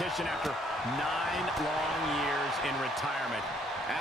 competition after nine long years in retirement.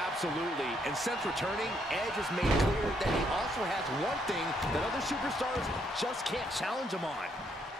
Absolutely. And since returning, Edge has made clear that he also has one thing that other superstars just can't challenge him on.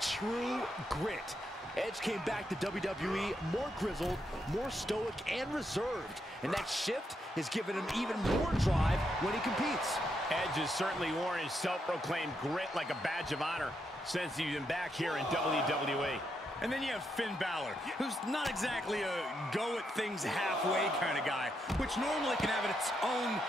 True grit. Edge came back to WWE more grizzled, more stoic, and reserved. And that shift has given him even more drive when he competes. Edge has certainly worn his self-proclaimed grit like a badge of honor since he's been back here in WWE. And then you have Finn Balor, who's not exactly a go at things halfway kind of guy, which normally can have its own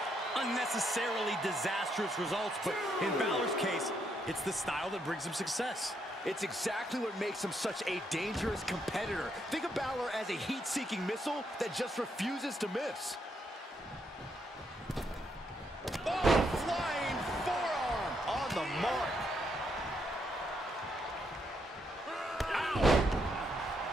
unnecessarily disastrous results, but in Balor's case, it's the style that brings him success. It's exactly what makes him such a dangerous competitor. Think of Balor as a heat-seeking missile that just refuses to miss. Oh,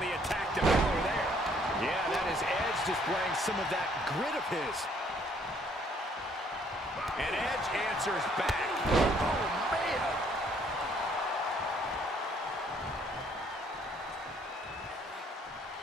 the attack to Balor there. Yeah, that is Edge displaying some of that grit of his. And Edge answers back. Oh, man.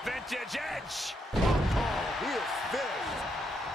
Vintage Edge. Oh, he is finished.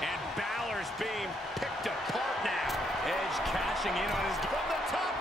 And Balor's being picked apart now. Edge cashing in on his... From the top.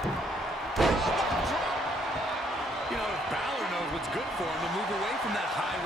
Oh, you know, if Balor knows what's good for him to move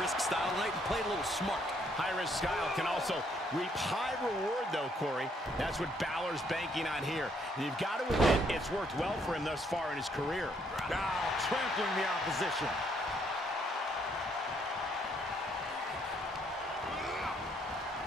high-risk style tonight and play it a little smart. High-risk style can also reap high reward, though, Corey. That's what Balor's banking on here. And you've got to admit, it's worked well for him thus far in his career. Now trampling the opposition.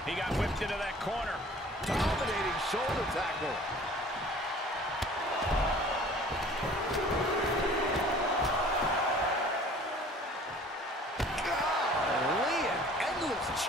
He got whipped into that corner. Dominating shoulder tackle.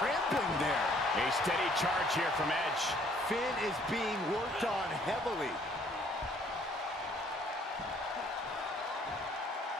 Trampling there. A steady charge here from Edge. Finn is being worked on heavily.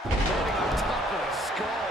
Landing on top of the skull.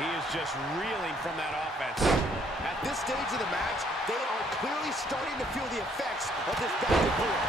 He is just reeling from that offense. At this stage of the match, they are clearly starting to feel the effects of this back and forth.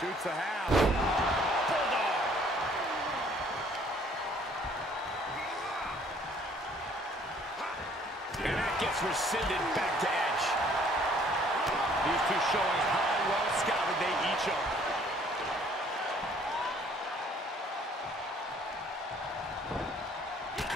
Shoots the half. Bulldog. And that gets rescinded back to Edge. These two showing how well scouted they each are.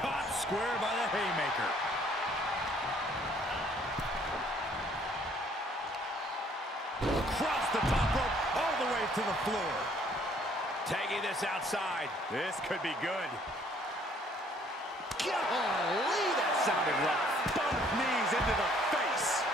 Caught square by the haymaker. Across the top rope, all the way to the floor. Tagging this outside. This could be good. Golly, that sounded rough. Into the face.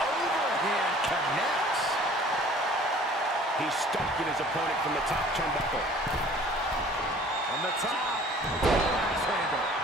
Overhand connects. He's stalking his opponent from the top turnbuckle. On the top. Axe handle.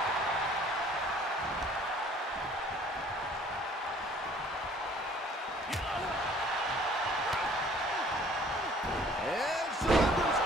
And delivers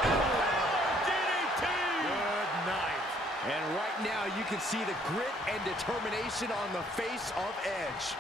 DDT! Good night. And right now you can see the grit and determination on the face of Edge.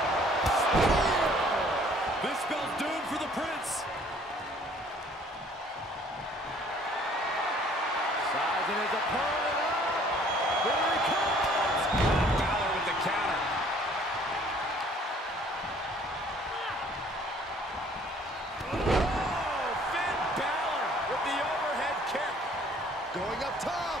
Top.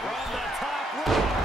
From the top rope.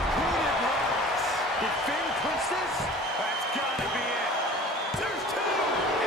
Did Finn clinch this? That's gotta be it. There's two!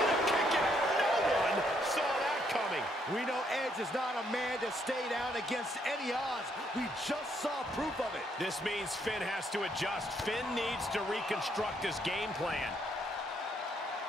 And a kick out. No one saw that coming. We know Edge is not a man to stay down against any odds. We just saw proof of it. This means Finn has to adjust. Finn needs to reconstruct his game plan.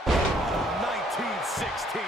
1916.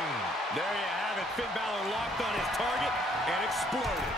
There you. Finn Balor locked on his target and exploded.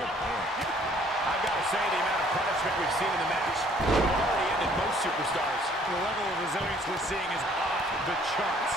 Oh, I've got to say, the amount of punishment we've seen in the match already ended most superstars. The level of resilience we're seeing is off the charts.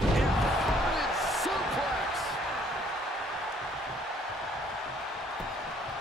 Inverted suplex.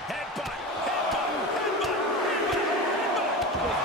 Headbutt, headbutt, headbutt, headbutt, headbutt.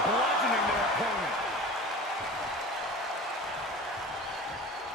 Bludgeoning their opponent.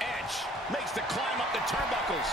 Edge makes the climb up the turnbuckles.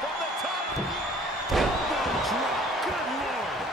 From the top. Elbow drop. Good lord.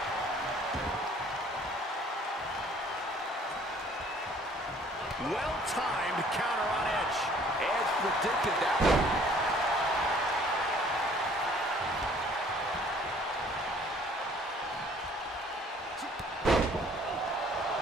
Well-timed counter on Edge. Edge predicted that one.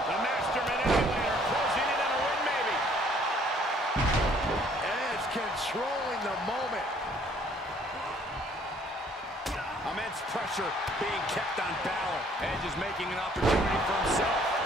The Master Manipulator closing in on a win, maybe. Edge controlling the moment. Immense pressure being kept on Balor. Edge is making an opportunity for himself.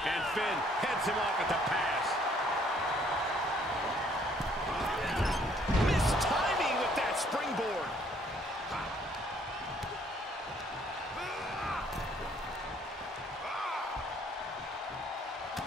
And Finn heads him off at the pass. Missed timing with that springboard.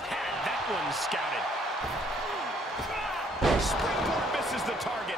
Had that one scouted. Springboard misses the target.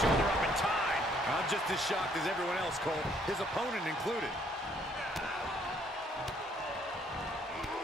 Shoulder up in time. I'm just as shocked as everyone else, Cole, his opponent included.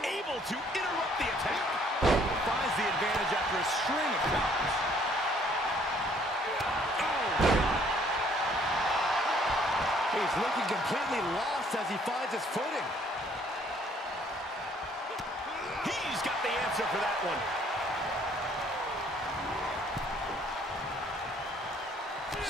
Able to interrupt the attack. Finds the advantage after a string of counters. Oh, He's looking completely lost as he finds his footing. He's got the answer for that one.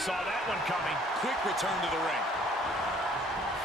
Saw that one coming. Quick return to the ring.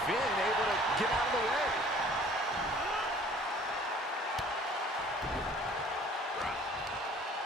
Finn able to get out of the way.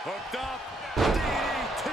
Hooked up. DDT.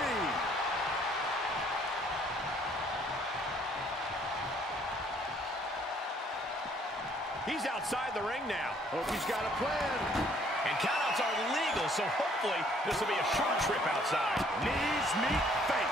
He's outside the ring now. Hope he's got a plan. And countouts are legal, so hopefully this will be a short trip outside. Knees meet face.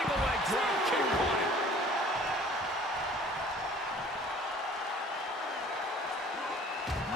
Single leg drop kick him.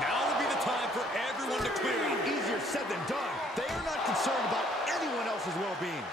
Now would be the time for everyone to clear. Easier said than done. They are not concerned about anyone else's well-being.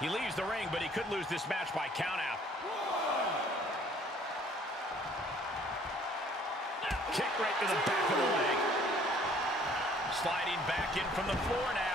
He leaves the ring, but he could lose this match by countout. Kick right to the back of the leg. Sliding back in from the floor now.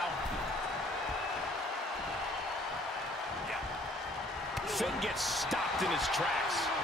Finn gets stopped in his tracks.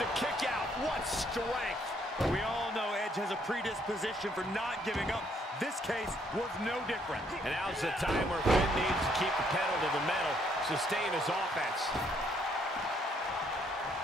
Manages to kick out. What strength. But we all know Edge has a predisposition for not giving up. This case was no different. And now's the time where Finn needs to keep the pedal to the metal, sustain his offense.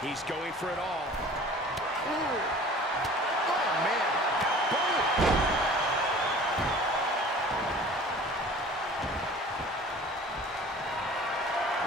He's going for it all. Ooh. Oh, man. Boom.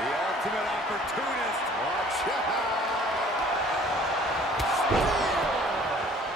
The ultimate opportunist. Watch out.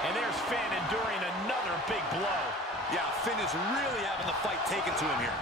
And there's Finn enduring another big blow. Yeah, Finn is really having the fight taken to him here.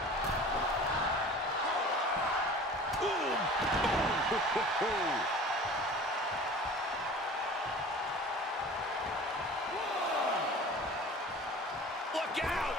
Look out!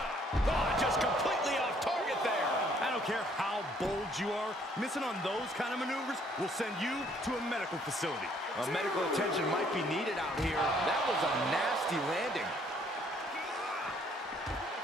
Oh, just completely off target there. I don't care how bold you are, missing on those kind of maneuvers will send you to a medical facility. Uh, medical attention might be needed out here. That was a nasty landing.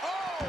Oh!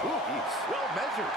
Ooh, he's well measured.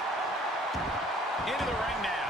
Into the ring now.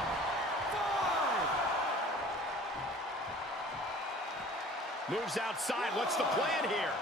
Moves outside. What's the plan here?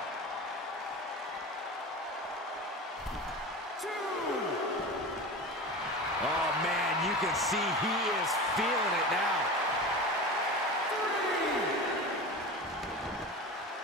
Oh, man, you can see he is feeling it now.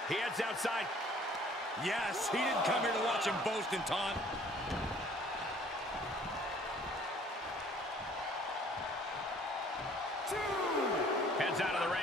He heads outside. Yes, he didn't come here to watch him boast and taunt.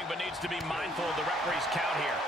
But needs to be mindful of the referee's count here.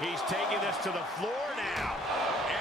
He's taking this to the floor now.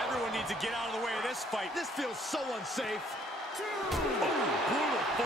Everyone needs to get out of the way of this fight. This feels so unsafe. Ooh, brutal.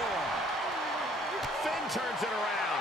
Finn turns it around.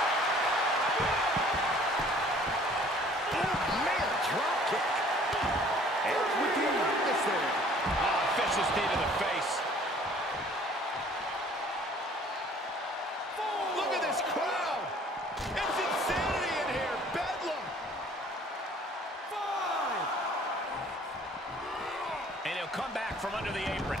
Come back from under the apron.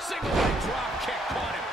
Single leg drop kick caught him.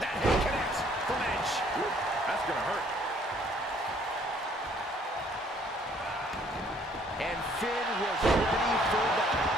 That hit connects from Edge. That's gonna hurt. And Finn was ready for that.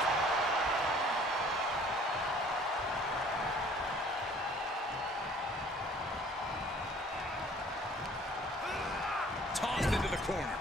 Tossed into the corner.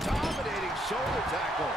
Dominating shoulder tackle.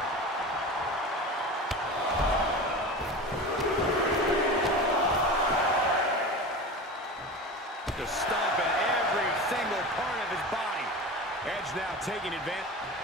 To stomp at every single part of his body. Edge now taking advantage.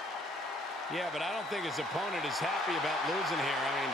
Yeah, but I don't think his opponent is happy about losing here. I mean,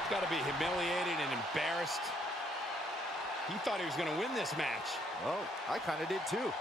he's got to be humiliated and embarrassed. He thought he was going to win this match. Well, I kind of did too.